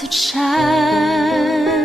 to shine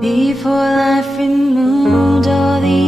before life removed all the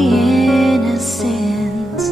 innocence.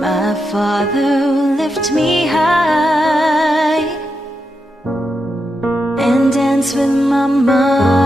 My Father will lift me high and dance with my mother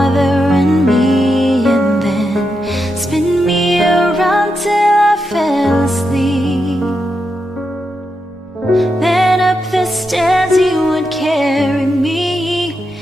carry me,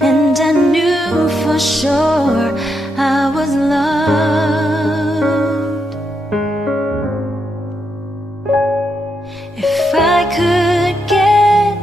and I knew for sure I was loved. If I could get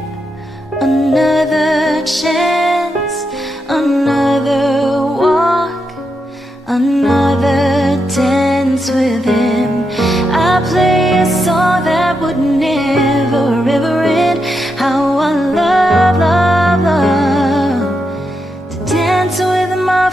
another chance, another walk, another dance with him. I'd play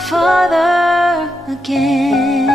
father again.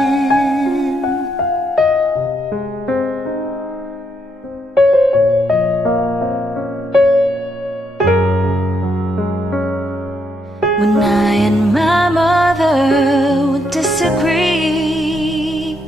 When I and my mother would disagree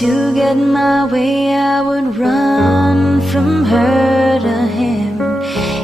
To get my way I would run from her to him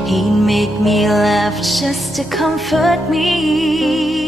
He'd make me laugh just to comfort me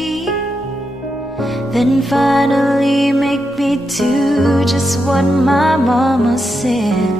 Then finally make me do just what my mama said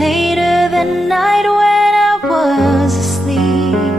Later that night when I was asleep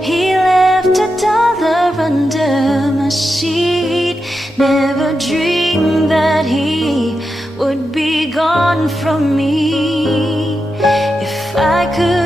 he left a dollar under my sheet. Never dreamed that he would be gone from me. If I could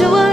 you